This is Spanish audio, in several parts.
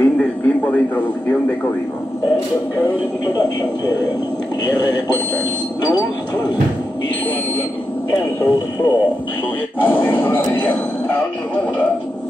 Fin del tiempo de introducción de código. End of code introduction period. Cierre de puertas. Doors closing. Piso anulado. Cancelled floor. Subir. Ascensor averiado. Out of order.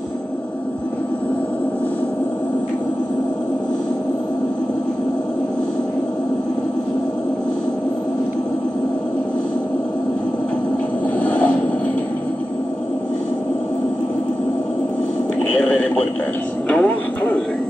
Cierre de puertas. Doors closing.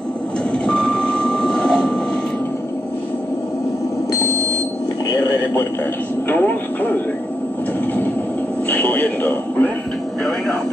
Cierre de puertas. Doors closing. Subiendo. Lift going up.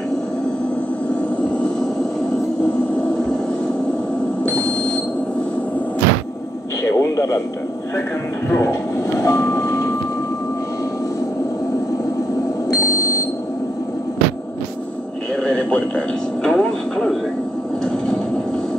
Segunda planta. Second floor. Cierre de. Doors closing.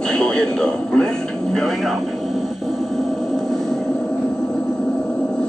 Subiendo. Lift going up.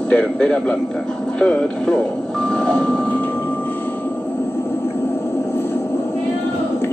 Tercera planta. Third floor.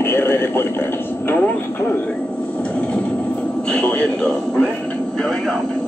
Cierre de puertas. Doors closing. Subiendo. Lift going up.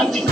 Piso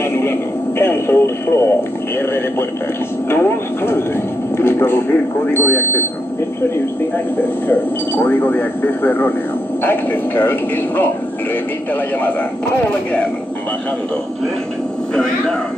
anulado. Cancelled floor. Cierre de puertas. Doors closing. Introducir código de acceso. Introduce the access code. Código de acceso erróneo. Access code is wrong. Repita la llamada. Call again. Bajando. Lift going down.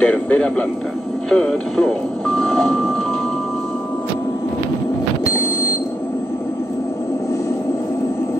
Tercera planta. Third floor.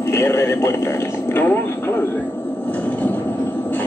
Cierre de puertas. Doors closing.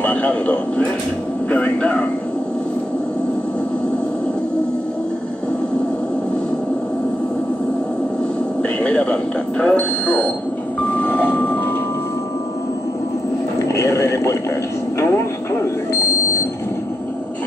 Bajando. Lift going down. Primera planta. Third floor. Cierre de puertas. Doors closing.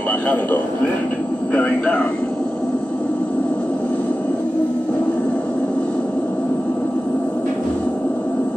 Bajando. Lift going down.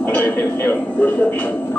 Recepción. Reception.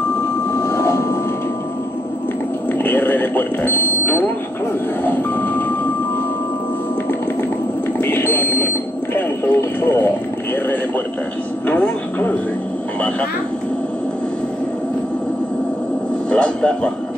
Cierre de puertas. Doors closing. Piso anulado. Cancelled floor. Cierre de puertas. Doors closing. Baja. Planta baja.